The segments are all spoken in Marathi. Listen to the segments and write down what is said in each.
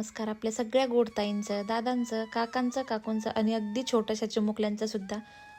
नमस्कार आपल्या सगळ्या गोडताईंचं दादांचं काकांचं काकूंचं आणि अगदी छोट्याशा चिमुकल्यांचं सुद्धा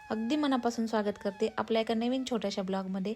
अगदी मनापासून स्वागत करते आपल्या एका नवीन छोट्याशा ब्लॉगमध्ये.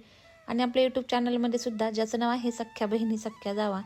आणि आपल्या यूट्यूब चॅनलमध्ये सुद्धा ज्याचं नाव आहे सख्या बहिणी सख्या जावा.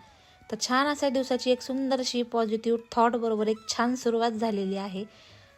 तर छान अशा दिवसाची एक सुंदरशी पॉझिटिव्ह थॉटबरोबर एक छान सुरुवात झालेली आहे.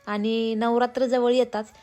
आणि नवरात्र जवळ येताच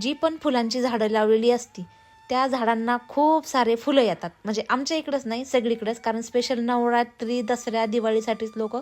जी पण फुलांची झाडं लावलेली असती त्या झाडांना खूप सारे फुलं येतात. म्हणजे आमच्या इकडंच नाही सगळीकडेच. कारण स्पेशल नवरात्री दसऱ्या दिवाळीसाठीच लोक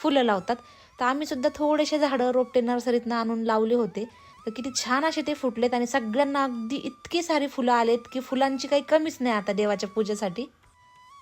फुलं लावतात. तर आम्ही सुद्धा थोडेसे झाडं रोपटे नर्सरीतनं आणून लावले होते. तर किती छान असे ते फुटलेत आणि सगळ्यांना अगदी इतकी सारी फुलं आलेत की फुलांची काही कमीच नाही आता देवाच्या पूजेसाठी.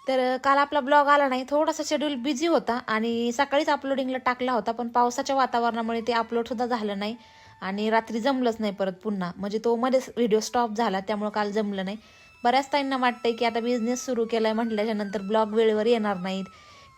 तर काल आपला ब्लॉग आला नाही. थोडासा शेड्यूल बिझी होता आणि सकाळीच अपलोडिंगला टाकला होता पण पावसाच्या वातावरणामुळे ते अपलोडसुद्धा झालं नाही आणि रात्री जमलंच नाही परत पुन्हा. म्हणजे तो मध्येच व्हिडिओ स्टॉप झाला त्यामुळं काल जमलं नाही. बऱ्याच ताईंना वाटतंय की आता बिझनेस सुरू केलाय म्हटल्याच्या नंतर ब्लॉग वेळेवर येणार नाहीत.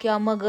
किंवा मग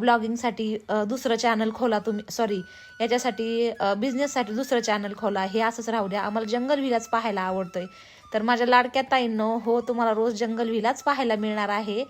ब्लॉगिंगसाठी दुसरं चॅनल खोला तुम्ही सॉरी याच्यासाठी बिझनेससाठी दुसरं चॅनल खोला. हे असंच राहू द्या. आम्हाला जंगल व्हिलाच पाहायला आवडतोय. तर माझ्या लाडक्या ताईंनो हो तुम्हाला रोज जंगल व्हिलाच पाहायला मिळणार आहे.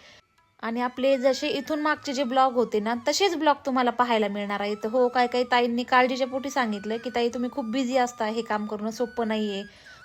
आणि आपले जसे इथून मागचे जे ब्लॉग होते ना तसेच ब्लॉग तुम्हाला पाहायला मिळणार आहेत. हो काय काही ताईंनी काळजीच्या पोटी सांगितलं की ताई तुम्ही खूप बिझी असता. हे काम करणं सोपं नाही आहे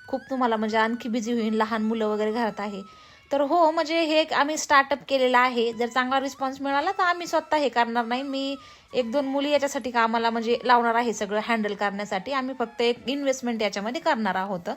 खूप तुम्हाला म्हणजे आणखी बिझी होईल लहान मुलं वगैरे घरात आहे. तर हो म्हणजे हे एक आम्ही स्टार्टअप केलेलं आहे. जर चांगला रिस्पॉन्स मिळाला तर आम्ही स्वतः हे करणार नाही. मी एक दोन मुली याच्यासाठी कामाला म्हणजे लावणार आहे सगळं हँडल करण्यासाठी. आम्ही फक्त एक इन्व्हेस्टमेंट याच्यामध्ये करणार आहोत.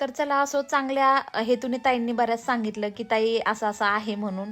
तर चला असो चांगल्या हेतूने ताईंनी बऱ्याच सांगितलं की ताई असं असं आहे म्हणून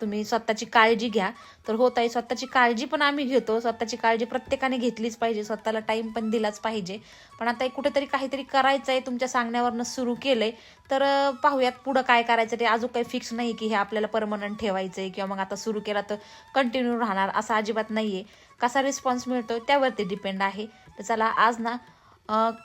तुम्ही स्वतःची काळजी घ्या. तर हो ताई स्वतःची काळजी पण आम्ही घेतो. स्वतःची काळजी प्रत्येकाने घेतलीच पाहिजे. स्वतःला टाईम पण दिलाच पाहिजे. पण आता कुठेतरी काहीतरी करायचं आहे तुमच्या सांगण्यावरनं सुरू केलंय. तर पाहूयात पुढं काय करायचं. ते अजून काही फिक्स नाही की हे आपल्याला परमनंट ठेवायचं आहे किंवा मग आता सुरू केला तर कंटिन्यू राहणार असं अजिबात नाही आहे कसा रिस्पॉन्स मिळतो त्यावरती डिपेंड आहे. तर चला आज ना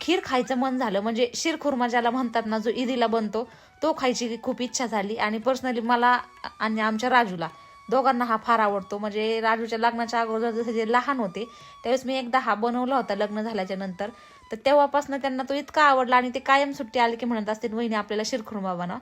खीर खायचं मन झालं. म्हणजे शिरखुर्मा ज्याला म्हणतात ना जो ईदीला बनतो तो खायची खूप इच्छा झाली. आणि पर्सनली मला आणि आमच्या राजूला दोघांना हा फार आवडतो. म्हणजे राजूच्या लग्नाच्या अगोदर जसे जे लहान होते त्यावेळेस मी एकदा हा बनवला होता लग्न झाल्याच्यानंतर. तर तेव्हापासून त्यांना तो इतका आवडला आणि ते कायम सुट्टी आली की म्हणत असतील वहिनी आपल्याला शिरखुर्मा बनवा.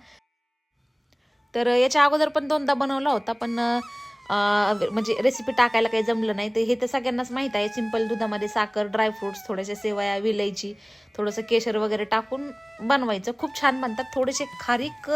तर याच्या अगोदर पण दोनदा बनवला होता. पण म्हणजे रेसिपी टाकायला काही जमलं नाही. तर हे तर सगळ्यांनाच माहीत आहे. सिंपल दुधामध्ये साखर ड्रायफ्रुट्स थोड्याशा सेवया विलायची थोडंसं केशर वगैरे टाकून बनवायचं. खूप छान बनतात. थोडेसे खारीक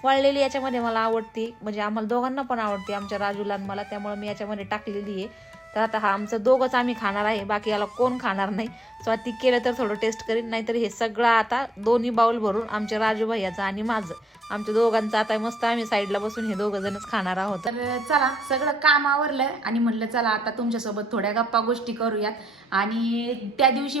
वाळलेली याच्यामध्ये मला आवडते. म्हणजे आम्हाला दोघांना पण आवडते. आमच्या राजूला आणि मला. त्यामुळे मी याच्यामध्ये टाकलेली आहे. तर आता हा आमचं दोघंच आम्ही खाणार आहे. बाकी याला कोण खाणार नाही. स्वाती केलं तर थोडं टेस्ट करीन नाहीतर हे सगळं आता दोन्ही बाउल भरून आमच्या राजू भैयाचं आणि माझं. आमच्या दोघांचं आता मस्त आम्ही साईडला बसून हे दोघं जणच खाणार आहोत. तर चला सगळं काम आवरलंय आणि म्हणलं चला आता तुमच्यासोबत थोड्या गप्पा गोष्टी करूयात. आणि त्या दिवशी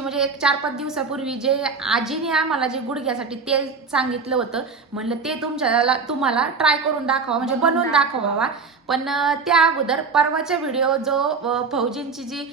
म्हणजे एक चार पाच दिवसापूर्वी जे आजीने आम्हाला जे गुडघ्यासाठी तेल सांगितलं होतं म्हणलं ते तुमच्याला तुम्हाला ट्राय करून दाखवा म्हणजे बनवून दाखवावा. पण त्या अगोदर परवाचा व्हिडिओ जो फौजींची जी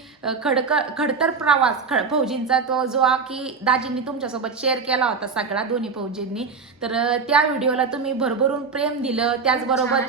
खडक खडतर प्रवास खड फौजींचा तो जो की दाजींनी तुमच्यासोबत शेअर केला होता सगळा दोन्ही फौजींनी तर त्या व्हिडिओला तुम्ही भरभरून प्रेम दिलं. त्याचबरोबर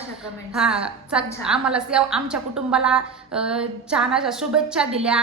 हा आम्हाला आमच्या कुटुंबाला छान अशा शुभेच्छा दिल्या.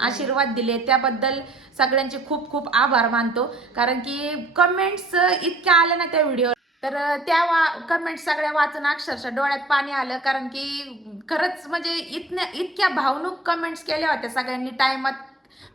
आशीर्वाद दिले. त्याबद्दल सगळ्यांचे खूप खूप आभार मानतो. कारण की कमेंट्स इतक्या आल्या ना त्या व्हिडिओ तर त्या वा कमेंट्स सगळ्या वाचून अक्षरशः डोळ्यात पाणी आलं. कारण की खरंच म्हणजे इतन्या इतक्या भावनुक कमेंट्स केल्या होत्या सगळ्यांनी. टायमात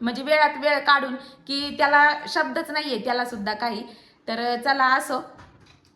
म्हणजे वेळात वेळ काढून की त्याला शब्दच नाहीये त्याला सुद्धा काही. तर चला असो.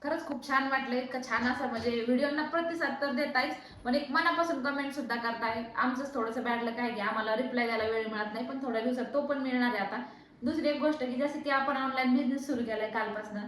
खरंच खूप छान वाटलं इतकं छान असं म्हणजे व्हिडिओना प्रतिसाद तर देतायच पण एक मनापासून कमेंट सुद्धा करताय. आमचंच थोडंसं बॅड लक आहे की आम्हाला रिप्लाय द्यायला वेळ मिळत नाही पण थोड्या दिवसात तो पण मिळणार आहे आता. दुसरी एक गोष्ट की जसं की आपण ऑनलाईन बिझनेस सुरू केलाय कालपासून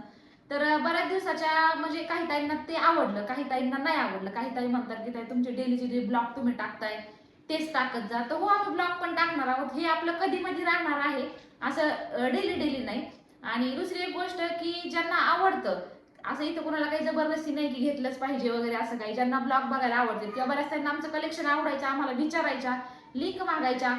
तर बऱ्याच दिवसाच्या म्हणजे काही ताईंना ते आवडलं काही ताईंना नाही आवडलं. काही ताई म्हणतात की ताई तुमचे डेलीचे जे ब्लॉग तुम्ही टाकताय तेच टाकत जातं. हो आम्ही ब्लॉग पण टाकणार आहोत. हे आपलं कधी मधी राहणार आहे असं डेली डेली नाही. आणि दुसरी एक गोष्ट की ज्यांना आवडतं असं इथं कोणाला काही जबरदस्ती नाही की घेतलंच पाहिजे वगैरे असं काही. ज्यांना ब्लॉग बघायला आवडते किंवा बऱ्याच त्यांना आमचं कलेक्शन आवडायचं आम्हाला विचारायच्या लिंक मागायच्या.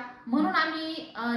म्हणून आम्ही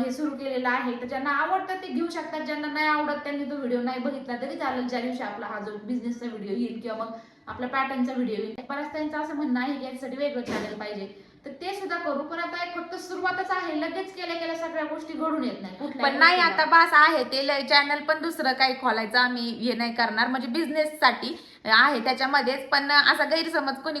हे सुरू केलेलं आहे. तर ज्यांना आवडतं ते घेऊ शकतात. ज्यांना नाही आवडत त्यांनी तो व्हिडिओ नाही बघितला तरी चालेल. ज्या दिवशी आपला हा जो बिझनेसचा व्हिडिओ येईल किंवा मग आपला पॅटर्नचा व्हिडिओ येईल. बऱ्याच त्यांचं असं म्हणणं आहे की यासाठी वेगळं चॅनल पाहिजे. तर ते सुद्धा करू. पण आता एक फक्त सुरुवातच आहे. लगेच केल्या केल्या सगळ्या गोष्टी घडून येत नाही कुठल्याही पण नाही गोष्टीला. आता बास आहे. ते चॅनल पण दुसरं काही खोलायचं आम्ही हे नाही करणार. म्हणजे बिझनेस साठी आहे त्याच्यामध्येच. पण असा गैरसमज कोणी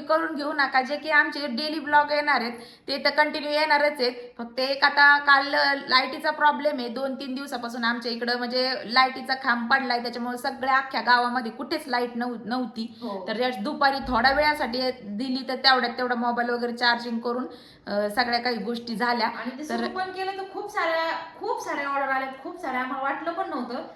करून घेऊ नका. जे की आमचे डेली ब्लॉग येणार आहेत ते तर कंटिन्यू येणारच आहेत. फक्त एक आता काल लाईटीचा प्रॉब्लेम आहे. दोन तीन दिवसापासून आमच्या इकडं म्हणजे लाईटीचा खांब पडलाय. त्याच्यामुळे सगळ्या अख्ख्या गावामध्ये कुठेच लाइट नव्हती. हो. तर just दुपारी थोड्या वेळासाठी दिली तर तेवढ्यात तेवढा मोबाईल वगैरे चार्जिंग करून अं, सगळ्या काही गोष्टी झाल्या. तर पण केलं तर खूप साऱ्या खूप साऱ्या ऑर्डर आल्यात खूप साऱ्या. आम्हाला वाटलं पण नव्हतं.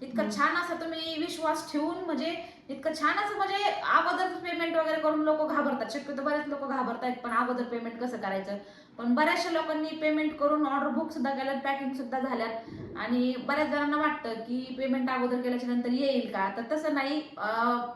इतकं छान असं तुम्ही विश्वास ठेवून म्हणजे इतकं छान असं म्हणजे अगोदर पेमेंट वगैरे करून लोक घाबरतात. शक्यतो बरेच लोक घाबरतात पण अगोदर पेमेंट कसं करायचं? पण बऱ्याचशा लोकांनी पेमेंट करून ऑर्डर बुक सुद्धा केल्यात पॅकिंग सुद्धा झाल्यात. आणि बऱ्याच जणांना वाटतं की पेमेंट अगोदर केल्याच्यानंतर येईल का? तर तसं नाही.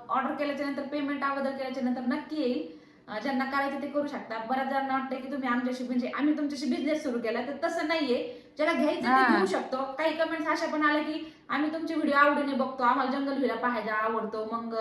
ऑर्डर केल्याच्यानंतर पेमेंट अगोदर केल्याच्यानंतर नक्की येईल. ज्यांना करायचं ते करू शकता. बऱ्याच जणांना वाटतं की तुम्ही आमच्याशी म्हणजे आम्ही तुमच्याशी बिझनेस सुरू केला तर तसं नाहीये. ज्याला घ्यायचं. ते घेऊ शकतो. काही कमेंट्स अशा पण आल्या की आम्ही तुमचे व्हिडिओ आवडीने बघतो. आम्हाला जंगल व्हिला पाहायला आवडतो. मग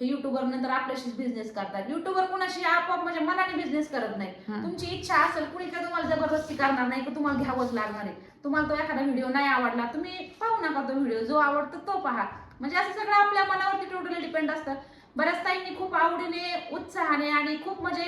हे युट्यूबर नंतर आपल्याशीच बिझनेस करतात. युट्यूबर कुणाशी आपोआप म्हणजे मनाने बिझनेस करत नाही. तुमची इच्छा असेल कुणी काय तुम्हाला जबरदस्ती करणार नाही की तुम्हाला घ्यावंच लागणार आहे. तुम्हाला तो एखादा व्हिडिओ नाही आवडला तुम्ही पाहू नका तो व्हिडिओ जो आवडतो तो पहा. म्हणजे असं सगळं आपल्या मनावरती टोटली डिपेंड असतं. बऱ्याच ताईंनी खूप आवडीने उत्साहाने आणि खूप म्हणजे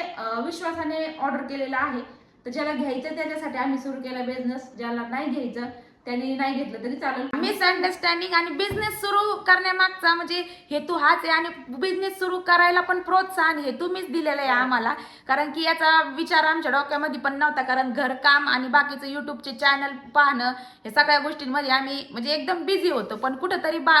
विश्वासाने ऑर्डर केलेला आहे. तर ज्याला घ्यायचं त्याच्यासाठी आम्ही सुरू केला बिझनेस ज्याला नाही घ्यायचं त्यांनी नाही घेतलं तरी चालेल. मिसअंडरस्टँडिंग आणि बिझनेस सुरू करण्यामागचा म्हणजे हेतू हाच आहे आणि बिझनेस सुरू करायला पण प्रोत्साहन हे तुम्हीच दिलेलं आहे आम्हाला. कारण की याचा विचार आमच्या डोक्यामध्ये पण नव्हता. कारण घरकाम आणि बाकीचं युट्यूबचे चॅनल पाहणं हे सगळ्या गोष्टींमध्ये आम्ही म्हणजे एकदम बिझी होतो. पण कुठंतरी बा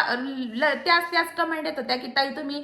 त्याच त्याच कमेंट येत होत्या की ताई तुम्ही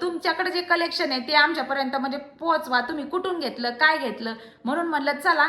तुमच्याकडे जे कलेक्शन आहे ते आमच्यापर्यंत म्हणजे पोहोचवा. तुम्ही कुठून घेतलं काय घेतलं? म्हणून म्हणलं चला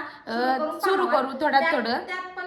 सुरू करू थोडं पण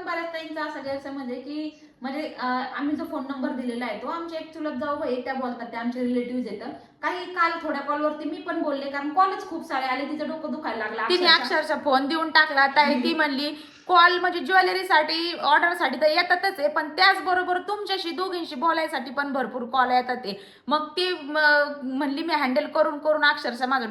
बऱ्याच ताईंचा असा गैरसमज आहे की म्हणजे आम्ही जो फोन नंबर दिलेला आहे तो आमच्या एक चुलत जाऊ आहे त्या बोलतात ते आमचे रिलेटिव्ह येतं काही काल थोड्या कॉलवरती मी पण बोलले कारण कॉलच खूप सारे आले तिचं डोकं दुखायला लागला. तिने अक्षरशः. अक्षरशः फोन देऊन टाकला. ताई ती म्हणली कॉल म्हणजे ज्वेलरीसाठी ऑर्डरसाठी तर येतातच आहे पण त्याचबरोबर तुमच्याशी दोघींशी बोलायसाठी पण भरपूर कॉल येतात आहे. मग ती म्हणली मी हँडल करून करून अक्षरशः माझं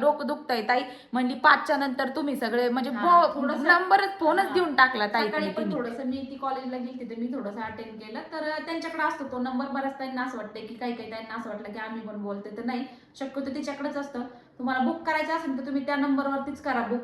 डोकं दुखतंय ताई. म्हणली पाचच्या नंतर तुम्ही सगळे म्हणजे नंबरच फोनच. देऊन टाकला ताई पण थोडस मी ती कॉलेजला गेली तर मी थोडंसं अटेंड केलं. तर त्यांच्याकडे असतो तो नंबर बऱ्याच त्यांना असं वाटतं की काही काही त्यांना असं वाटलं की आम्ही पण बोलते तर नाही. शक्यतो तिच्याकडेच असतं. तुम्हाला बुक करायचं असेल तर तुम्ही त्या नंबरवरतीच करा बुक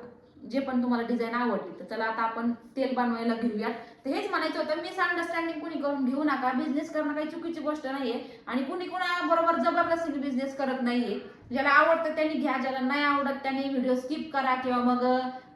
जे पण तुम्हाला डिझाईन आवडली तर चला आता आपण तेल बनवायला घेऊया. तर हेच म्हणायचं होतं मिस अंडरस्टँडिंग कुणी करून घेऊ नका. बिझनेस करणं काही चुकीची गोष्ट नाहीये. आणि कुणी कुणा बरोबर जबरदस्तीने बिझनेस करत नाहीये. ज्याला आवडतं त्यांनी घ्या ज्याला नाही आवडत त्यांनी व्हिडिओ स्किप करा किंवा मग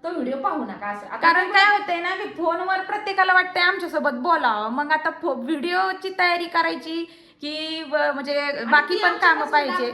तो व्हिडिओ पाहू नका असं. कारण काय होतंय ना की फोनवर प्रत्येकाला वाटतंय आमच्यासोबत बोलावं. मग आता व्हिडिओची तयारी करायची की व- म्हणजे बाकी पण कामं पाहिजे.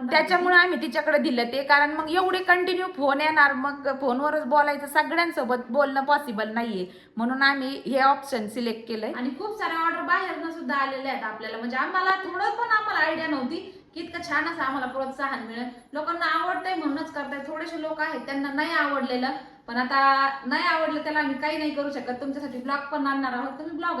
त्याच्यामुळे आम्ही तिच्याकडे दिलं ते. कारण मग एवढे कंटिन्यू फोन येणार मग फोनवरच बोलायचं सगळ्यांसोबत बोलणं पॉसिबल नाहीये. म्हणून आम्ही हे ऑप्शन सिलेक्ट केलंय. आणि खूप साऱ्या ऑर्डर बाहेरनं सुद्धा आलेल्या आहेत आपल्याला. म्हणजे आम्हाला थोडं पण आम्हाला आयडिया नव्हती की इतकं छान असं आम्हाला प्रोत्साहन मिळेल. लोकांना आवडतंय म्हणूनच करताय. थोडेसे लोक आहेत त्यांना नाही आवडलेलं. पण आता नाही आवडलं त्याला आम्ही काही नाही करू शकत. तुमच्यासाठी ब्लॉग पण आणणार आहोत. तुम्ही ब्लॉग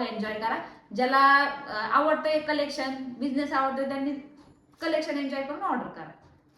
एन्जॉय करा. ज्याला आवडतंय कलेक्शन बिझनेस आवडतोय त्यांनी कलेक्शन एन्जॉय करून ऑर्डर करा.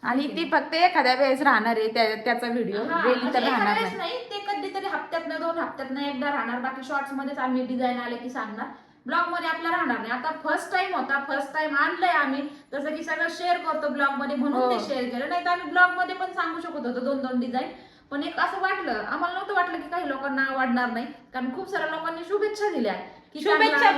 आणि ती फक्त एखाद्या वेळेस राहणार आहे त्या- त्याचा व्हिडिओ हा, डेली म्हणजे तर राहणार एखाद्या नाही वेळेस नाही. ते कधीतरी हप्त्यातनं दोन हप्त्यातनं एकदा राहणार. बाकी शॉर्ट्स मध्येच आम्ही डिझाईन आले की सांगणार. ब्लॉगमध्ये आपला राहणार नाही. आता फर्स्ट टाइम होता फर्स्ट टाइम आणलंय आम्ही. जसं की सगळं शेअर करतो ब्लॉगमध्ये म्हणून हो. ते शेअर केलं. नाही तर आम्ही ब्लॉगमध्ये पण सांगू शकत होतो दोन दोन डिझाईन पण एक असं वाटलं आम्हाला नव्हतं वाटलं की काही लोकांना आवडणार नाही. कारण खूप साऱ्या लोकांनी शुभेच्छा दिल्या. की शुभेच्छा चांगलं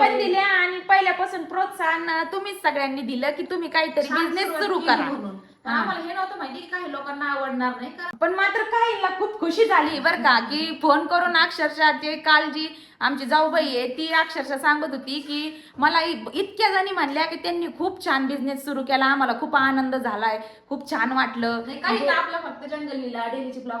पण आहे. दिल्या आणि पहिल्यापासून प्रोत्साहन अं, तुम्हीच सगळ्यांनी दिलं की तुम्ही काहीतरी छान बिझनेस सुरुवात सुरू केली करा. म्हणून. पण हा. आम्हाला हे नव्हतं माहिती की काही लोकांना आवडणार नाही कारण पण मात्र काहींना खूप खुशी झाली बरं का की फोन करून अक्षरशः ते काल जी आमची जाऊबाई आहे ती अक्षरशः सांगत होती की मला इ- इतक्या जणी म्हणल्या की त्यांनी खूप छान बिझनेस सुरू केला आम्हाला खूप आनंद झालाय खूप छान वाटलं. नाही, काही म्हणजे- आपलं फक्त जंगल लीला डेलीचे ब्लॉग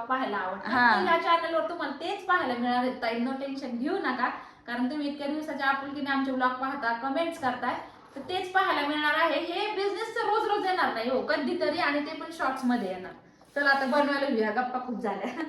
पाहायला आवडतात. हा. तर चॅनलवर तुम्हाला तेच पाहायला मिळणार आहेत ताई नो टेन्शन घेऊ नका. कारण तुम्ही इतक्या दिवसाच्या आपुलकीने आमचे ब्लॉग पाहता कमेंट्स करताय तर तेच पाहायला मिळणार आहे. हे बिझनेस रोज रोज येणार नाही हो. कधीतरी आणि ते पण शॉर्ट्समध्ये येणार. चला आता बनवायला घेऊया गप्पा खूप झाल्या.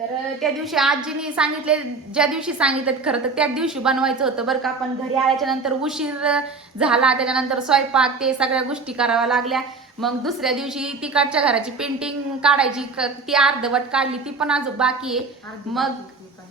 तर त्या दिवशी आजीनी सांगितले ज्या दिवशी सांगितलं खरं तर त्याच दिवशी बनवायचं होतं बरं का. पण घरी आल्याच्यानंतर उशीर झाला. त्याच्यानंतर स्वयंपाक ते सगळ्या गोष्टी कराव्या लागल्या. मग दुसऱ्या दिवशी तिकडच्या घराची पेंटिंग काढायची. ती अर्धवट काढली. ती पण अजून बाकी आहे. मग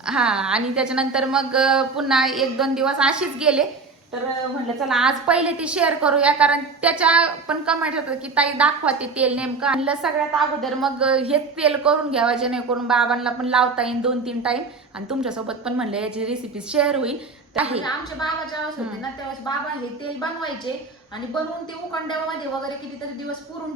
हा आणि त्याच्यानंतर मग पुन्हा एक दोन दिवस अशीच गेले. तर अं, म्हणलं चला आज पहिले ते शेअर करूया कारण त्याच्या पण कमेंट होतं की ताई दाखवा ते तेल नेमकं. आणलं सगळ्यात अगोदर मग हेच तेल करून घ्यावं जेणेकरून बाबांना पण लावता येईल दोन तीन टाइम आणि तुमच्यासोबत पण म्हणलं याची रेसिपी शेअर होईल. आमच्या बाबाच्या वेळेस होते ना त्यावेळेस बाबा हे तेल बनवायचे आणि बनवून ते उकंड्यामध्ये वगैरे कितीतरी दिवस पुरून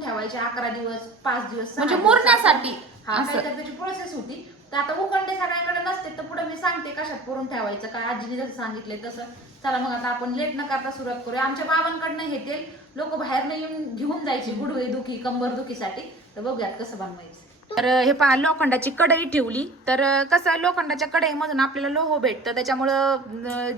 ठेवायचे अकरा दिवस पाच दिवस म्हणजे. मुरण्यासाठी. हा त्याची प्रोसेस होती. तर आता उकंडे सगळ्याकडे नसते तर पुढे मी सांगते कशात पुरून ठेवायचं काय आजीने जसं सांगितलंय तसं. चला मग आता आपण लेट न करता सुरुवात करूया. आमच्या बाबांकडनं हे तेल लोक बाहेरनं येऊन घेऊन जायचे गुडवे दुखी कंबर दुखीसाठी. तर बघूयात कसं बनवायचं. तर हे पहा लोखंडाची कढई ठेवली. तर कसं लोखंडाच्या कढईमधून आपल्याला लोह भेटतं त्याच्यामुळं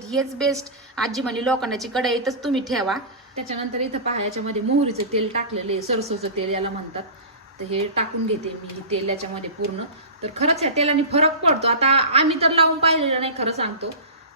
हेच बेस्ट आजी म्हणे लोखंडाची कढई तुम्ही ठेवा. त्याच्यानंतर इथं पहा याच्यामध्ये मोहरीचं तेल टाकलेलं आहे सरसोचं तेल याला म्हणतात. तर हे टाकून घेते मी हे तेल याच्यामध्ये पूर्ण. तर खरंच या तेलाने फरक पडतो. आता आम्ही तर लावून पाहिलेलं नाही खरं सांगतो.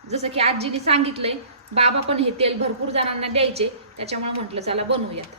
जसं की आजीने सांगितलंय बाबा पण हे तेल भरपूर जणांना द्यायचे त्याच्यामुळे म्हटलं चला बनवूयात.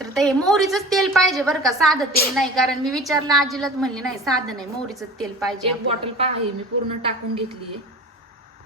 तर ते मोहरीचंच तेल पाहिजे बरं का? साधं तेल नाही कारण मी विचारलं आजीलाच म्हणली नाही साधं नाही मोहरीचं तेल पाहिजे एक. बॉटल पहा हे मी पूर्ण टाकून घेतलीये.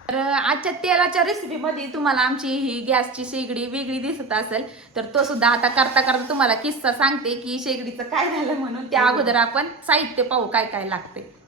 तर आजच्या तेलाच्या रेसिपीमध्ये तुम्हाला आमची ही गॅसची शेगडी वेगळी दिसत असेल तर तो सुद्धा आता करता करता तुम्हाला किस्सा सांगते की शेगडीचं काय झालं म्हणून त्या अगोदर आपण साहित्य पाहू काय काय लागते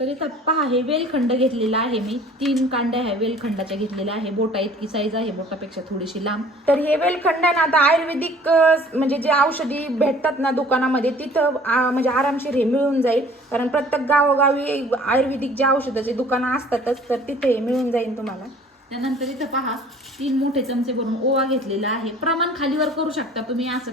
तर इथं पहा हे वेलखंड घेतलेला आहे मी. तीन कांड्या ह्या वेलखंडाच्या घेतलेल्या आहे. बोटा इतकी साईज आहे बोटापेक्षा थोडीशी लांब. तर हे वेलखंड आहे ना आता आयुर्वेदिक म्हणजे जे औषधी भेटतात ना दुकानामध्ये तिथं आ, म्हणजे आरामशीर हे मिळून जाईल. कारण प्रत्येक गावोगावी आयुर्वेदिक जे औषधाचे दुकानं असतातच तर तिथे हे मिळून जाईल तुम्हाला. त्यानंतर इथं पहा तीन मोठे चमचे भरून ओवा घेतलेला आहे. प्रमाण खालीवर करू शकता तुम्ही असं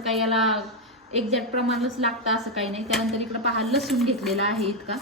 काही याला एक्झॅक्ट प्रमाणच लागतं असं काही नाही. त्यानंतर इकडं पहा लसूण घेतलेला आहे इतका.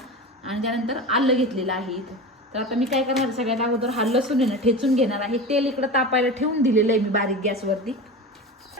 आणि त्यानंतर आलं घेतलेलं आहे इथं. तर आता मी काय करणार सगळ्यात अगोदर हा लसूण आहे ना ठेचून घेणार आहे. तेल इकडं तापायला ठेवून दिलेलं आहे मी बारीक गॅसवरती.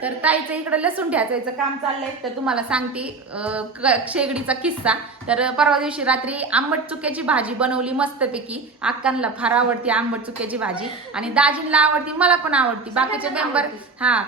तर ताईचं इकडे लसूण ठेचायचं काम चाललंय. तर तुम्हाला सांगते शेगडीचा किस्सा. तर परवा दिवशी रात्री आंबट चुक्याची भाजी बनवली मस्तपैकी. अक्कांना फार आवडती आंबट चुक्याची भाजी. आणि दाजींना आवडती मला पण आवडती. बाकीचे मेंबर हा.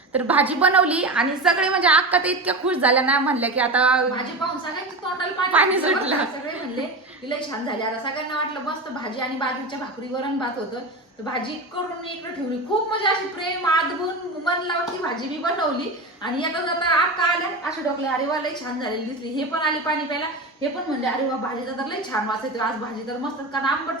तर भाजी बनवली आणि सगळे म्हणजे अक्का तर इतक्या खुश झाल्या ना म्हणल्या की आता भाजी पाहून सगळ्यांच्या तोंडाला पाणी पाणी सुटलं. सगळे म्हणले लय छान झाले. आता सगळ्यांना वाटलं मस्त भाजी आणि बाजरीच्या भाकरी वरण भात होतं. तर भाजी करून मी इकडे ठेवली. खूप म्हणजे अशी प्रेम आदबून मन लावून ती भाजी मी बनवली. आणि येता जाता अक्का आल्या. असे डोकले अरे वा लई छान झालेली दिसली. हे पण आले पाणी प्यायला. हे पण म्हणले अरे वा भाजी तर लय छान वास येतो आज भाजी तर मस्त. कारण आंबट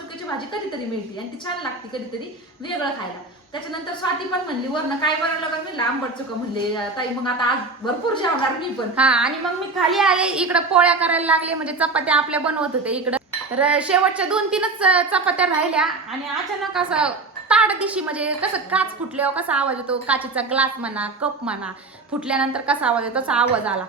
चुकीची भाजी कधीतरी मिळते आणि ती छान लागते कधीतरी वेगळं खायला. त्याच्यानंतर स्वाती पण म्हणली वरनं काय बनवलं का मी? आंबट चुका म्हणले ताई मग आता आज भरपूर जेवणार मी पण. हा आणि मग मी खाली आले. इकडं पोळ्या करायला लागले. म्हणजे चपात्या आपल्या बनवत होते इकडं. शेवटच्या दोन तीनच चपात्या राहिल्या आणि अचानक असं ताड दिशी म्हणजे कसं काच फुटल्यावर कसा आवाज येतो? काचेचा ग्लास म्हणा कप म्हणा फुटल्यानंतर कसा आवाज येतो? तसा आवाज आला.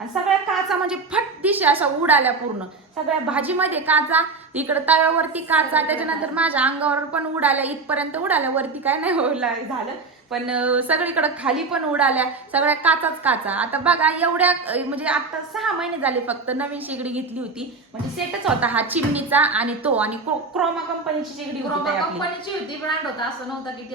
आणि सगळ्या काचा म्हणजे फट दिशी अशा उडाल्या पूर्ण. सगळ्या भाजीमध्ये काचा इकडं तव्यावरती काचा त्याच्यानंतर माझ्या अंगावर पण उडाल्या. इथपर्यंत उडाल्या. वरती काय नाही होला झालं. पण सगळीकडे खाली पण उडाल्या सगळ्या काचाच काचा. आता बघा एवढ्या म्हणजे आता सहा महिने झाले फक्त नवीन शेगडी घेतली होती. म्हणजे सेटच होता हा चिमणीचा आणि तो आणि क्रो- क्रोमा कंपनीची शेगडी आपली. कंपनीची होती ब्रँड होता असं नव्हतं की ती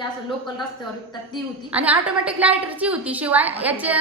असं लोकल रस्त्यावर विकतात ती होती. आणि ऑटोमॅटिक लायटरची होती शिवाय. याचे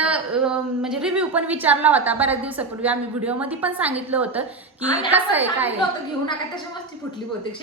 म्हणजे रिव्ह्यू पण विचारला होता. बऱ्याच दिवसापूर्वी आम्ही व्हिडिओमध्ये पण सांगितलं होतं की कसं आहे काय घेऊ नका त्याच्या मस्ती फुटली बहुतेक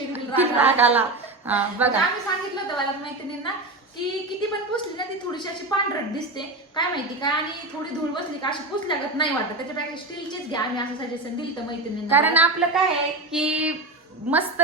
हा, म्हणजे बघा. आम्ही सांगितलं होतं मला मैत्रिणींना की किती पण पुसली ना ती थोडीशी अशी पांढरट दिसते. काय माहिती काय आणि थोडी धूळ बसली का अशी पुसल्यागत नाही वाटत. त्याच्यापेक्षा स्टीलचीच घ्या आम्ही असं सजेशन दिलं तर मैत्रिणी कारण आपलं काय आहे की मस्त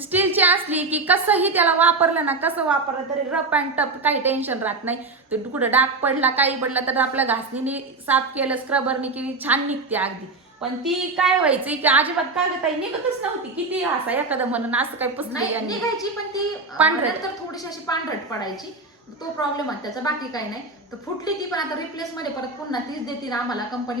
स्टीलची असली की कसंही त्याला वापरलं ना कसं वापरलं तरी रफ अँड टप काही टेन्शन राहत नाही. तर कुठं डाग पडला काही पडला तर आपल्या घासणीने साफ केलं स्क्रबरने की छान निघते अगदी. पण ती काय व्हायची की अजिबात काय गं ताई निघतच नव्हती. किती हसा एखादं म्हणून असं नाही यांनी. निघायची पण ती पांढरट. तर थोडीशी अशी पांढरट पडायची. तो प्रॉब्लेम आहे त्याचा बाकी काही नाही. तर फुटली ती पण आता रिप्लेस मध्ये परत पुन्हा तीच देतील आम्हाला. कंपनी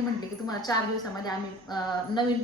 म्हटली की तुम्हाला चार दिवसामध्ये आम्ही अं, नवीन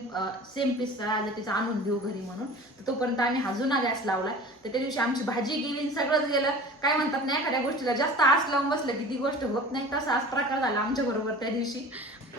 सेम पीस तिचा आणून देऊ घरी म्हणून. तर तोपर्यंत आम्ही हा जुना गॅस लावला तर त्या दिवशी आमची भाजी गेली आणि सगळंच गेलं. काय म्हणतात ना एखाद्या गोष्टीला जास्त आस लावून बसलं की ती गोष्ट होत नाही. तसा आज प्रकार झाला आमच्या बरोबर त्या दिवशी.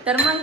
तर मग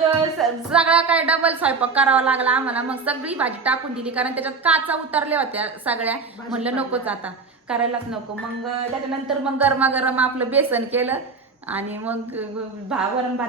सगळा काय डबल स्वयंपाक करावा लागला आम्हाला. मग सगळी भाजी टाकून दिली कारण त्याच्यात काचा उतरल्या होत्या सगळ्या. म्हणलं नकोच आता करायलाच नको. मग त्याच्यानंतर मग गरमागरम आपलं बेसन केलं आणि मग भा- वरण भात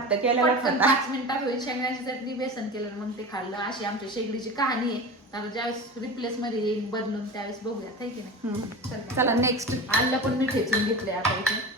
होता. पाच मिनिटात होईल. शेंगदाण्याची चटणी बेसन केलं मग ते खाल्लं. अशी आमच्या शेगडीची कहाणी आहे. तर ज्यावेळेस रिप्लेस मध्ये येईल बदलून त्यावेळेस बघूया की नाही. चल. नेक्स्ट आलं पण मी ठेचून घेतलंय आता इथे.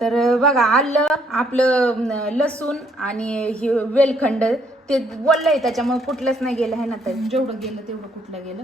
तर बघा आलं आपलं लसूण आणि हे वेलखंड ते बोललंय त्याच्यामुळे कुठलंच नाही गेलं आहे ना तर जेवढं गेलं तेवढं कुठलं गेलं.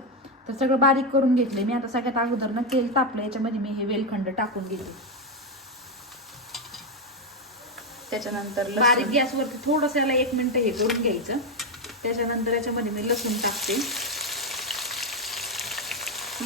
तर सगळं बारीक करून घेतलंय. मी आता सगळ्यात अगोदर ना तेल तापलं याच्यामध्ये मी हे वेलखंड टाकून घेते. त्याच्यानंतर. बारीक गॅसवरती थोडस याला एक मिनिट हे करून घ्यायचं. त्याच्यानंतर याच्यामध्ये मी लसूण टाकते.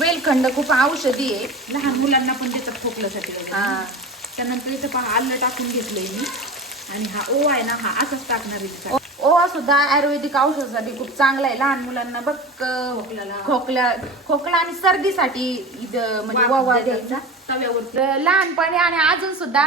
वेलखंड खूप औषधी आहे. लहान मुलांना पण देतात खोकल्यासाठी. त्यानंतर इथं पहा आलं टाकून घेतलंय मी. आणि हा ओवा आहे ना हा असाच टाकणार इथं. ओ- ओवा सुद्धा आयुर्वेदिक औषधासाठी खूप चांगला आहे. लहान मुलांना बघ खोकल्याला. खोकला खोकला आणि सर्दीसाठी म्हणजे ओवा द्यायचा लहानपणी आणि अजून सुद्धा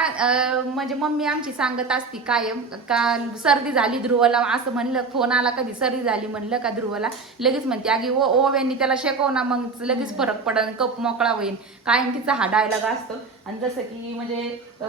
म्हणजे मम्मी आमची सांगत असती कायम का सर्दी झाली ध्रुवला असं म्हणलं फोन आला कधी सर्दी झाली म्हणलं का ध्रुवला लगेच म्हणते अगी ओ ओव्यांनी त्याला शेकव ना मग लगेच फरक पडन कप मोकळा होईल कायम तिचा हा डायलॉग असतो. आणि जसं की म्हणजे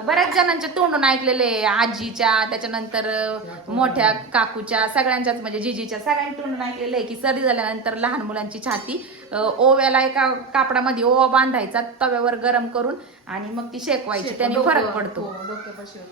बऱ्याच जणांच्या तोंडून ऐकलेले आहे. आजीच्या त्याच्यानंतर मोठ्या काकूच्या सगळ्यांच्याच म्हणजे जिजीच्या सगळ्यांच्या तोंडून ऐकलेलं आहे की सर्दी झाल्यानंतर लहान मुलांची छाती ओव्याला एका कापडामध्ये ओवा बांधायचा तव्यावर गरम करून आणि मग ती शेकवायची त्याने फरक पडतो. हो,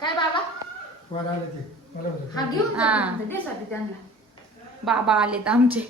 काय बाबा? हा घेऊन हा. बाबा आलेत आमचे.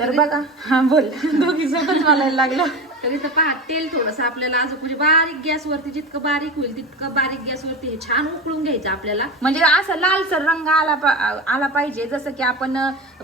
तर बघा. हा बोल. दोघी सोबत मला लागलं. तर इथं पहा तेल थोडंसं आपल्याला अजून म्हणजे बारीक गॅसवरती जितकं बारीक होईल तितकं बारीक गॅसवरती हे छान उकळून घ्यायचं आपल्याला. म्हणजे असं लालसर रंग आला पा- आला पाहिजे जसं की आपण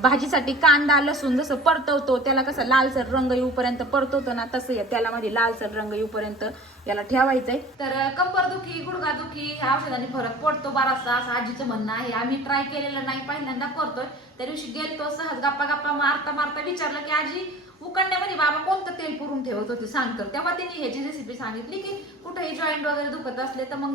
भाजीसाठी कांदा लसूण जसं परतवतो त्याला कसं लालसर रंग येऊपर्यंत परतवतो ना तसं या त्यालामध्ये लालसर रंग येऊपर्यंत याला ठेवायचंय. तर कंबरदुखी गुडघादुखी ह्या औषधाने फरक पडतो बराचसा असं आजीचं म्हणणं आहे. आम्ही ट्राय केलेलं नाही पहिल्यांदा करतोय. त्या दिवशी गेलतो सहज गप्पा गप्पा मारता मारता विचारलं की आजी उकडण्यामध्ये बाबा कोणतं तेल पुरून ठेवत होते? सांगतो तेव्हा त्यांनी ह्याची रेसिपी सांगितली की कुठेही जॉईंट वगैरे दुखत असले तर मग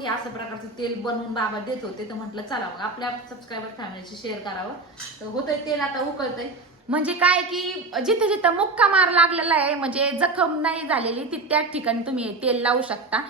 हे असं प्रकारचं तेल बनवून बाबा देत होते. तर म्हटलं चला मग आपल्या सबस्क्रायबर फॅमिलीशी शेअर करावं. तर होतंय तेल आता उकळतंय. म्हणजे काय की जिथे जिथं मुक्का मार लागलेला आहे म्हणजे जखम नाही झालेली ती त्याच ठिकाणी तुम्ही तेल लावू शकता.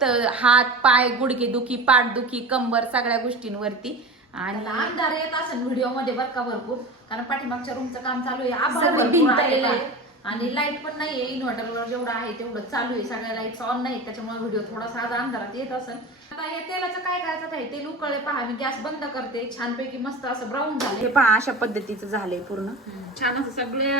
तर हात पाय गुडघे दुखी पाठ दुखी कंबर सगळ्या गोष्टींवरती. आणि अंधार येत असेल व्हिडिओमध्ये बरं का भरपूर. कारण पाठीमागच्या रूमचं काम चालू आहे. आणि लाइट पण नाहीये. इन्व्हर्टरवर जेवढं आहे तेवढं चालू आहे. सगळ्या लाईट्स ऑन नाही त्याच्यामुळे व्हिडिओ थोडासा आज अंधारात येत असेल. आता या तेलाचं काय करायचं काय तेल उकळले पहा मी गॅस बंद करते. छानपैकी मस्त असं ब्राऊन झाले हे पहा अशा पद्धतीचं झालंय पूर्ण. छान असं सगळे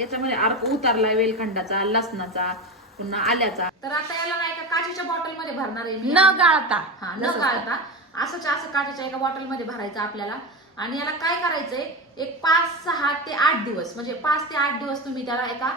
याच्यामध्ये अर्क उतारलाय वेलखंडाचा लसणाचा पुन्हा आल्याचा. तर आता याला नाही का काचेच्या बॉटलमध्ये भरणार आहे मी. न गाळता. हा न गाळता. असंच असं काचेच्या एका बॉटलमध्ये भरायचं आपल्याला. आणि याला काय करायचंय? एक पाच सहा ते आठ दिवस. म्हणजे पाच ते आठ दिवस तुम्ही त्याला एका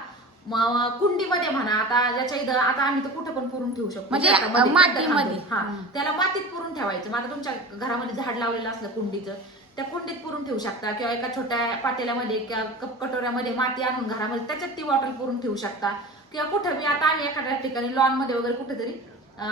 म- कुंडीमध्ये म्हणा आता ज्याच्या इथं आता आम्ही तर कुठं पण पुरून ठेवू शकतो. म्हणजे, शेतामध्ये, मातीमध्ये. हा. त्याला मातीत पुरून ठेवायचं. मग आता तुमच्या घरामध्ये झाड लावलेलं असलं कुंडीचं त्या कुंडीत पुरून ठेवू शकता. किंवा एका छोट्या पातेल्यामध्ये किंवा कप कटोऱ्यामध्ये माती आणून घरामध्ये त्याच्यात ती बॉटल पुरून ठेवू शकता. किंवा कुठं मी आता आम्ही एखाद्या ठिकाणी लॉनमध्ये वगैरे कुठेतरी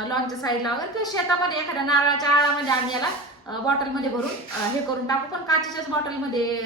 लॉनच्या साईडला वगैरे किंवा शेतामध्ये एखाद्या नारळाच्या आळामध्ये आम्ही याला बॉटलमध्ये भरून हे करून टाकू. पण काचेच्याच बॉटलमध्ये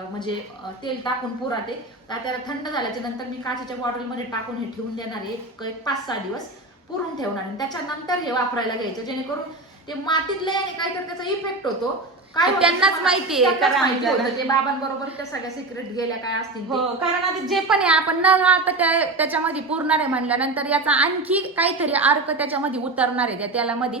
म्हणजे तेल टाकून पुराते त्याला थंड झाल्याच्यानंतर मी काचेच्या बॉटलमध्ये टाकून हे ठेवून देणार आहे एक एक पाच सहा दिवस. पुरून ठेवणार आणि त्याच्यानंतर हे वापरायला घ्यायचं. जेणेकरून ते मातीतले आणि काहीतरी त्याचा इफेक्ट होतो. त्यांनाच कारण माहिती आपल्याला- होतं. ते बाबांबरोबर त्या सगळ्या सिक्रेट गेल्या काय असतील ते. हो कारण आता जे पण आहे आपण न गाळता त्या त्याच्यामध्ये पुरणार आहे म्हणल्यानंतर याचा आणखी काहीतरी अर्क त्याच्यामध्ये उतरणार आहे त्या तेलामध्ये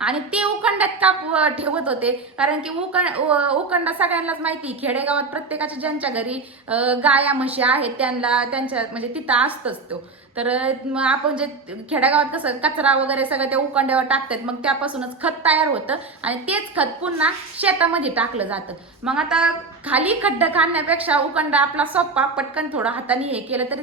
आणि ते उखंडात का प- ठेवत होते कारण की उकंड उ- उखंडा सगळ्यांनाच माहिती आहे. खेडेगावात प्रत्येकाच्या ज्यांच्या घरी अं, गाया म्हशी आहेत त्यांना त्यांच्या म्हणजे तिथं असतच तो तर मग आपण जे खेडेगावात कसं कचरा वगैरे सगळं त्या उकंड्यावर टाकतात मग त्यापासूनच खत तयार होतं आणि तेच खत पुन्हा शेतामध्ये टाकलं जातं. मग आता खाली खड्ड काढण्यापेक्षा उकंडा आपला सोप्पा पटकन थोडं हाताने हे केलं तरी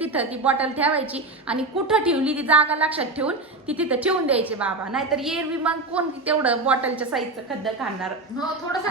तिथं ती बॉटल ठेवायची आणि कुठं ठेवली ती जागा लक्षात ठेवून ती तिथं ठेवून द्यायची बाबा. नाहीतर एरवी मग कोण तेवढं बॉटलच्या साईजचं खड्ड काढणार. हो थोडस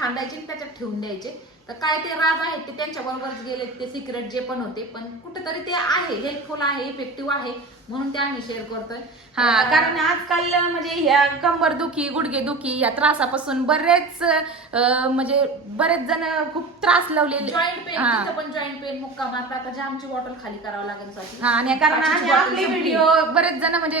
खांदायचे त्याच्यात ठेवून द्यायचे. तर काय ते राज आहेत ते त्यांच्या बरोबरच गेले ते सिक्रेट जे पण होते पण कुठेतरी ते आहे हेल्पफुल आहे इफेक्टिव्ह आहे म्हणून ते आम्ही शेअर करतोय हा कारण आजकाल म्हणजे ह्या कंबर दुखी गुडघे दुखी या त्रासापासून बरेच अं, म्हणजे बरेच जण खूप त्रास लावलेले जॉईंट पेन हा. तिथं पण जॉईंट पेन मुक्का मारता आता जामची बॉटल खाली करावं लागेल. हा आणि कारण आपले संपली. व्हिडिओ बरेच जण म्हणजे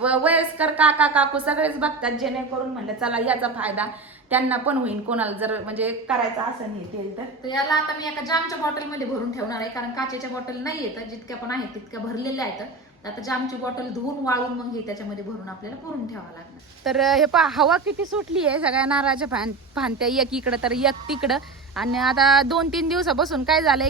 व- वयस्कर काका काकू सगळेच बघतात जेणेकरून म्हणलं चला याचा फायदा त्यांना पण होईल कोणाला जर म्हणजे करायचा असं नाही तेल तर. तर याला आता मी एका जामच्या बॉटलमध्ये भरून ठेवणार आहे. कारण काचेच्या बॉटल नाही येत जितक्या पण आहेत तितक्या भरलेल्या आहेत. आता जामची बॉटल धुवून वाळून मग हे त्याच्यामध्ये भरून आपल्याला पुरून ठेवावं लागणार. तर हे पहा हवा किती सुटली आहे. सगळ्या नारळाच्या फान फांत्या एक इकडं तर एक तिकडं. आणि आता दोन तीन दिवसापासून काय झालंय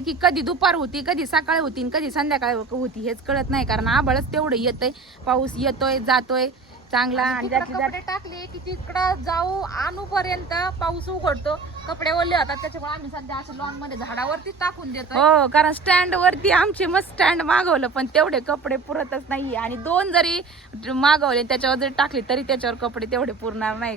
की कधी दुपार होती कधी सकाळ होती आणि कधी संध्याकाळ होती हेच कळत नाही. कारण आबळच तेवढं येतंय. पाऊस येतोय जातोय. चांगला आणि तिकडं त्यातली त्यात कपडे टाकले की तिकडं जाऊ आणूपर्यंत पाऊस उघडतो. कपडे ओले होतात त्याच्यामुळे आम्ही सध्या असं लॉनमध्ये झाडावरतीच टाकून देतो हो कारण स्टँड वरती आमचे मस्त स्टँड मागवलं पण तेवढे कपडे पुरतच नाहीये आणि दोन जरी मागवले त्याच्यावर जरी टाकले तरी त्याच्यावर कपडे तेवढे पुरणार नाही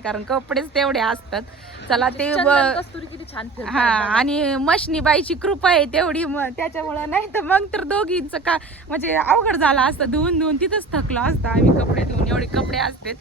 कारण कपडेच तेवढे असतात. चला ते ब- कस्तुरी किती छान फिरतात हा. आणि मशनी बाईची कृपा आहे तेवढी मग त्याच्यामुळं नाही तर मग तर दोघींच का म्हणजे अवघड झालं असतं. धुवून धुवून तिथंच थकलो असतं आम्ही कपडे धुवून. एवढे कपडे असतात.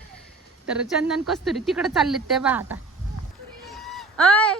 तर चंदन कस्तुरी तिकडे चाललीत ते बा आता. अय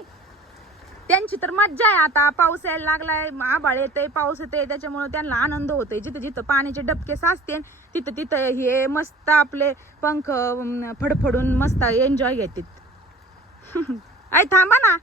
त्यांची तर मज्जा आहे आता. पाऊस यायला लागलाय आभाळ येतंय पाऊस येते त्याच्यामुळे त्यांना आनंद होतोय. जिथं जिथं पाण्याचे डबके साचते तिथं तिथं हे मस्त आपले पंख फडफडून मस्त एन्जॉय घेतात अय थांबा ना.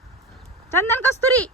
चंदन कस्तुरी.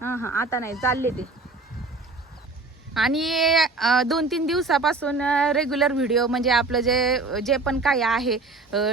हा हा आता नाही चालले ते. आणि दोन तीन दिवसापासून रेग्युलर व्हिडिओ म्हणजे आपलं जे जे पण काही आहे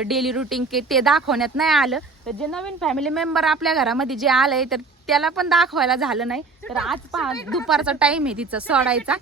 डेली रुटीन के ते दाखवण्यात नाही आलं. तर जे नवीन फॅमिली मेंबर आपल्या घरामध्ये जे आलंय तर त्याला पण दाखवायला झालं नाही. तर आज पहा दुपारचा टाइम आहे तिचा सोडायचा.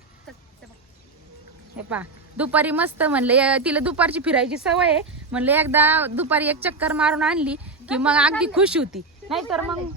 हे पहा दुपारी मस्त म्हणले तिला दुपारची फिरायची सवय आहे. म्हणलं एकदा दुपारी एक चक्कर मारून आणली की मग अगदी खुश होती. नाहीतर मग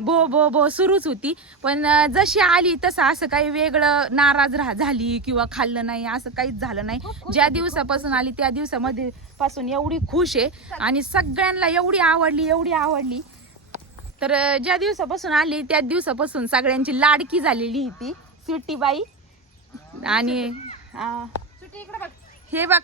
बो बो बो सुरूच होती. पण जशी आली तसं असं काही वेगळं नाराज राह झाली किंवा खाल्लं नाही असं काहीच झालं नाही. ज्या दिवसापासून आली त्या दिवसामध्ये पासून एवढी खुश आहे. आणि सगळ्यांना एवढी आवडली एवढी आवडली. तर ज्या दिवसापासून आली त्या दिवसापासून सगळ्यांची लाडकी झालेली ती स्वीटी बाई आणि हे बघ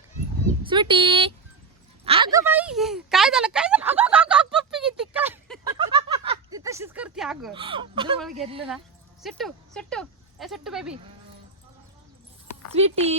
स्वीटी. अगं बाई काय झालं काय झालं? अगं पप्पी घेते काय? तशीच करते अगं. जवळ घेतलं ना. सुट्टू सुट्टू. ए सुट्टू बेबी स्वीटी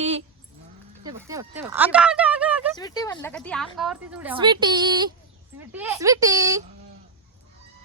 ते बघ ते बघ ते बघ अगं अगं अगं अगं. स्वीटी म्हणलं का ती अंगावरती उड्या स्वीटी स्वीटी स्वीटी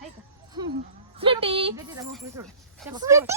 आहे का? स्वीटी दे तिला मोकळी सोड. ते बघ, ते बघ.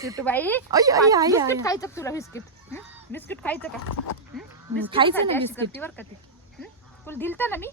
सुट्टू बाई अय, अय, अय, बिस्किट. खायचं का तुला बिस्किट? हं? बिस्किट खायचं का? हं? बिस्किट खायचं ना अशी बिस्किट. करते बरं का ती? हं? तुला दिलता ना मी?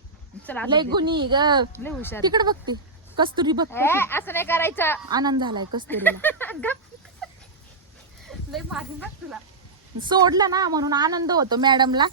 चला लय गुणी ग. लय हुशार तिकडे बघते कस्तुरी बघ ए, असं नाही करायचं. आनंद झालाय कस्तुरीला. लय मारी बघ तुला. सोडलं ना म्हणून आनंद होतो मॅडमला.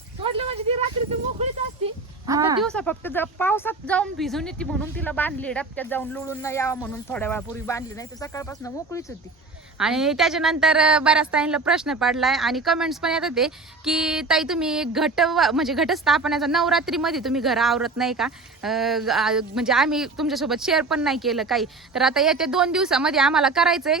सोडलं म्हणजे ती रात्री तू मोकळीच असती. हा. आता दिवसा फक्त जर पावसात जाऊन भिजून येते म्हणून तिला बांधली डबक्यात जाऊन लुळून न यावं म्हणून थोड्या वेळापूर्वी बांधली. नाही तर सकाळपासून मोकळीच होती. आणि त्याच्यानंतर बऱ्याच ताईंना प्रश्न पडलाय आणि कमेंट्स पण येतात ते की ताई तुम्ही घट म्हणजे घटस्थापनाचा नवरात्रीमध्ये तुम्ही घर आवरत नाही का? म्हणजे आम्ही तुमच्यासोबत शेअर पण नाही केलं काही. तर आता येत्या दोन दिवसामध्ये आम्हाला करायचंय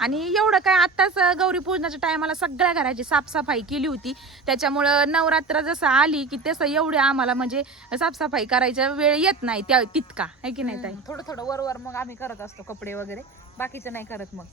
आणि एवढं काय आत्ताच गौरी पूजनाच्या टायमाला सगळ्या घराची साफसफाई केली होती. त्याच्यामुळं नवरात्र जसं आली की तसं एवढे आम्हाला म्हणजे साफसफाई करायचा वेळ येत नाही त्या तितका. आहे की नाही ताई? थोडं थोडं वर वर मग आम्ही करत असतो कपडे वगैरे. बाकीचं नाही करत मग.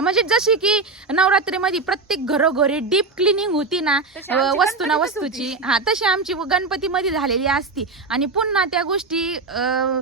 म्हणजे जशी की नवरात्रीमध्ये प्रत्येक घरोघरी डीप क्लिनिंग होती ना तशी आमची वस्तू ना गणपतीतच वस्तूची. हा तशी आमची गणपतीमध्ये झालेली असती. आणि पुन्हा त्या गोष्टी अं,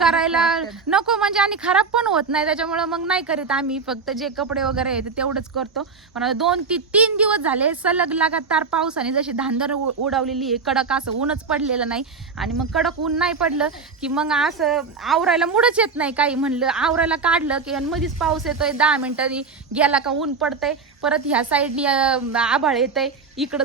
करायला नको म्हणजे आणि खराब पण होत नाही. त्याच्यामुळे मग नाही करीत आम्ही. फक्त जे कपडे वगैरे आहेत तेवढंच करतो. पण आता दोन ती तीन दिवस झाले सलग लगातार पावसाने जशी धांदर उ- उडवलेली आहे. कडक असं ऊनच पडलेलं नाही. आणि मग कडक ऊन नाही पडलं की मग असं आवरायला मुडच येत नाही काही म्हणलं. आवरायला काढलं की आणि मध्येच पाऊस येतोय दहा मिनिटांनी गेला का ऊन पडतंय परत ह्या साईडनी आभाळ येतंय इकडं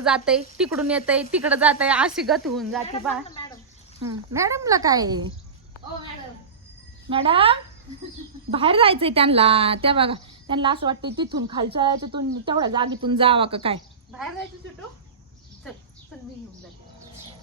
जातंय तिकडून येतंय तिकडं जातंय अशी गत होऊन जाते बा हं, मॅडमला काय? ओ मॅडम. बाहेर जायचंय त्यांना. त्या बघा त्यांना असं वाटतं तिथून खालच्या याच्यातून तेवढ्या जागेतून जावा का काय? बाहेर जायचं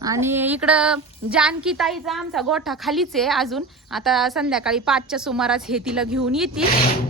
आणि इकडं जानकी ताईचा आमचा गोठा खालीच आहे अजून. आता संध्याकाळी पाचच्या सुमारास हे तिला घेऊन येतील.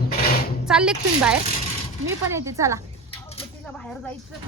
चालले तुम्ही बाहेर? मी पण येते चला. तिला बाहेर जायचं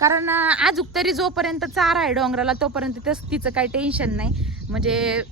कारण आजूक तरी जोपर्यंत चारा आहे डोंगराला तोपर्यंत तस तिचं काही टेन्शन नाही. म्हणजे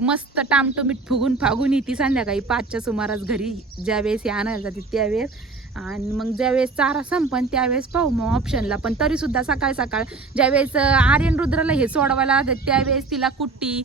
मस्त टामटोमीट फुगून फागून येते संध्याकाळी पाचच्या सुमारास घरी. ज्यावेळेस हे आणायला जाते त्यावेळेस. आणि मग ज्यावेळेस चारा संपन त्यावेळेस पाहू मग ऑप्शनला पण तरी सुद्धा सकाळ सकाळ ज्यावेळेस आर्यन रुद्राला हे सोडवायला त्यावेळेस तिला कुट्टी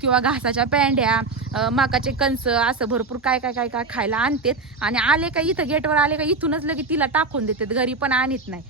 किंवा घासाच्या पेंड्या माकाचे कंस असं भरपूर काय काय काय काय खायला आणतात. आणि आले का इथं गेटवर आले का इथूनच लगे तिला टाकून देतात. घरी पण आणत नाही.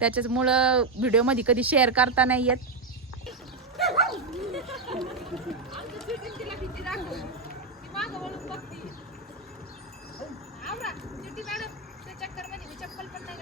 त्याच्यामुळं व्हिडिओमध्ये कधी शेअर करता नाही येत.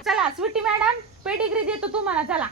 चला स्वीटी मॅडम पेडिग्री देतो तुम्हाला चला.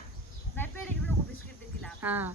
हा.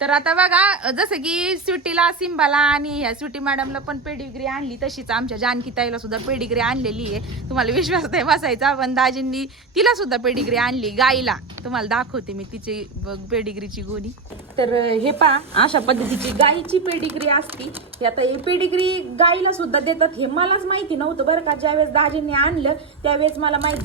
तर आता बघा जसं की स्वीटीला सिंबाला आणि ह्या स्वीटी मॅडमला पण पेडिग्री आणली तशीच आमच्या जानकी ताईला सुद्धा पेडिग्री आणलेली आहे. तुम्हाला विश्वास नाही बसायचा पण दाजींनी तिला सुद्धा पेडिग्री आणली गाईला. तुम्हाला दाखवते मी तिची पेडिग्रीची गोणी. तर हे पहा अशा पद्धतीची गाईची पेडिग्री असती. हे आता हे पेडिग्री गाईला सुद्धा देतात हे मलाच माहिती नव्हतं बरं का. ज्यावेळेस दाजींनी आणलं त्यावेळेस मला माहीत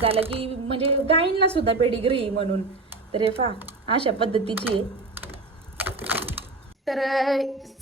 झालं की म्हणजे गाईंना सुद्धा पेडिग्री आहे म्हणून. तर हे पहा अशा पद्धतीची आहे. तर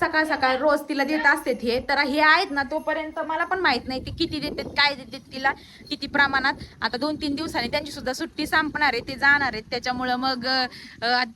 सकाळ सकाळ रोज तिला देत असते हे तर हे आहेत ना तोपर्यंत मला पण माहीत नाही ते किती देतात काय देतात तिला किती प्रमाणात. आता दोन तीन दिवसांनी त्यांची सुद्धा सुट्टी संपणार आहे ते जाणार आहेत. त्याच्यामुळं मग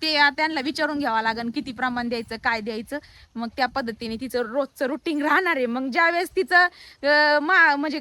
ते त्यांना विचारून घ्यावं लागेल किती प्रमाण द्यायचं काय द्यायचं. मग त्या पद्धतीने तिचं रोजचं रुटीन राहणार आहे. मग ज्यावेळेस तिचं मा म्हणजे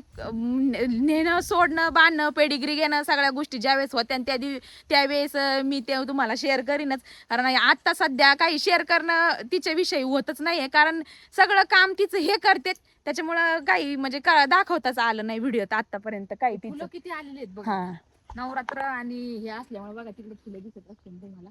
नेणं सोडणं बांधणं पेडिग्री घेणं सगळ्या गोष्टी ज्यावेळेस होत्या आणि त्या दिव त्यावेळेस मी ते तुम्हाला शेअर करीनच. कारण आत्ता सध्या काही शेअर करणं तिच्या विषयी होतच नाहीये. कारण सगळं काम तिचं हे करते. त्याच्यामुळं काही म्हणजे का- दाखवताच आलं नाही व्हिडिओत आतापर्यंत काही फुलं तिचं किती आलेले आहेत बघ. हा. नवरात्र आणि हे असल्यामुळे बघा तिकडे फुलं दिसत असतील तुम्हाला.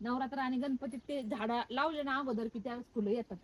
नवरात्र आणि गणपतीत ते झाडा लावले ना अगोदर की त्या फुलं येतात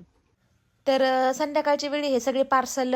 तर संध्याकाळच्या वेळी हे सगळे पार्सल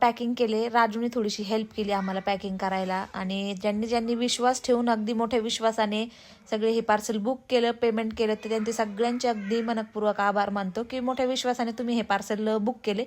पॅकिंग केले. राजूने थोडीशी हेल्प केली आम्हाला पॅकिंग करायला. आणि ज्यांनी ज्यांनी विश्वास ठेवून अगदी मोठ्या विश्वासाने सगळे हे पार्सल बुक केलं पेमेंट केलं तर त्यांचे सगळ्यांचे अगदी मनपूर्वक आभार मानतो की मोठ्या विश्वासाने तुम्ही हे पार्सल बुक केले.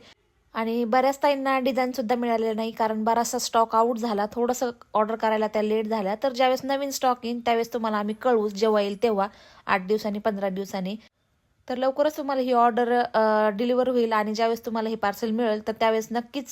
आणि बऱ्याच ताईंना डिझाईनसुद्धा मिळालेलं नाही कारण बराचसा स्टॉक आउट झाला. थोडंसं ऑर्डर करायला त्या लेट झाल्या. तर ज्यावेळेस नवीन स्टॉक येईन त्यावेळेस तुम्हाला आम्ही कळवू जेव्हा येईल तेव्हा. आठ दिवसांनी पंधरा दिवसांनी. तर लवकरच तुम्हाला ही ऑर्डर डिलिव्हर होईल आणि ज्यावेळेस तुम्हाला हे पार्सल मिळेल तर त्यावेळेस नक्कीच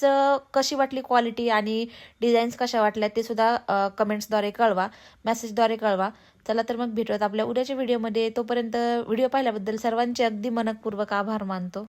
कशी वाटली क्वालिटी आणि डिझाईन्स कशा वाटल्या ते सुद्धा कमेंट्सद्वारे कळवा मेसेजद्वारे कळवा. चला तर मग भेटूयात आपल्या उद्याच्या व्हिडिओमध्ये तोपर्यंत व्हिडिओ पाहिल्याबद्दल सर्वांचे अगदी मनपूर्वक आभार मानतो.